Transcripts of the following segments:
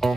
Die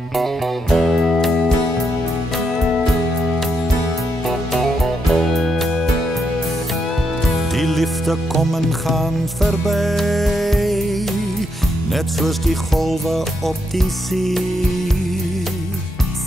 liefde kom en gaan verby net soos die golwe op die see.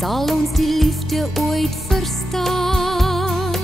Sal ons die liefde ooit verstaan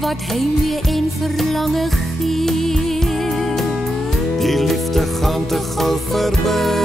wat heimwee en verlange gee? Die liefde gaan te gou verby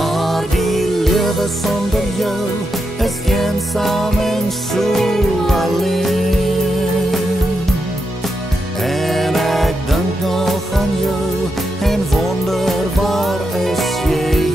Maar die lewe sonder jou is eensaam en so alleen. En ek dink nog aan jou en wonder waar is jy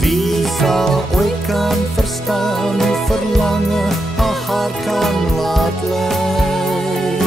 Wie sal ooit kan verstaan hoe verlange 'n hart kan laat lei?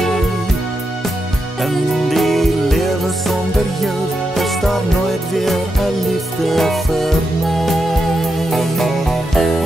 In die lewe sonder jou daar nooit weer 'n liefde vir my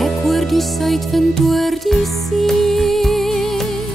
Ek hoor die suidwind oor die see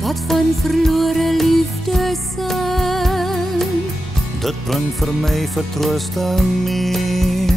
wat van verlore liefde sing. Dit bring vir my vertroosting mee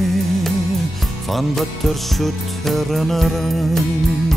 van bitter soet herinnering.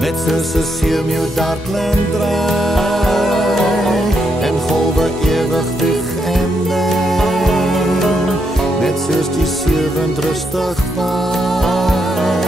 Net soos 'n seemeeu dartlen draai rustig waai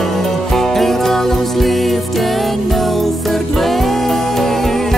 en al ons liefde nou verdwyn.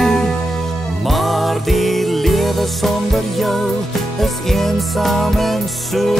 Maar die lewe sonder jou is eensaam en so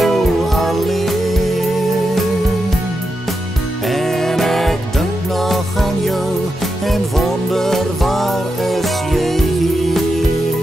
alleen. En ek dink nog aan jou en wonder waar is jy hier?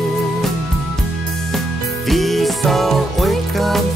Wie sal kan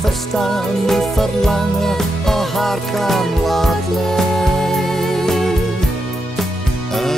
verstaan hoe verlange 'n hart kan laat lei?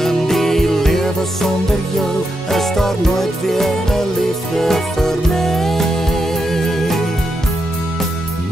In die lewe sonder jou is daar nooit weer 'n liefde vir my.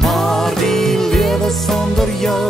Maar die lewe sonder jou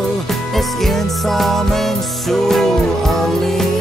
is eensaam en so alleen.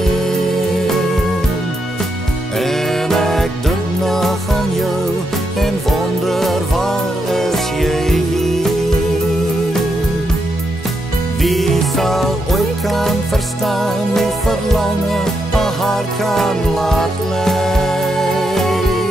Kan verstaan hoe verlange 'n hart kan laat lei?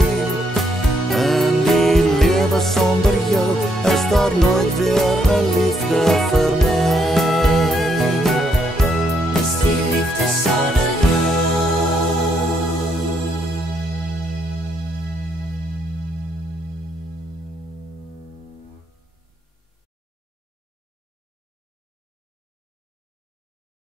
In die lewe sonder jou is daar nooit weer 'n liefde vir my.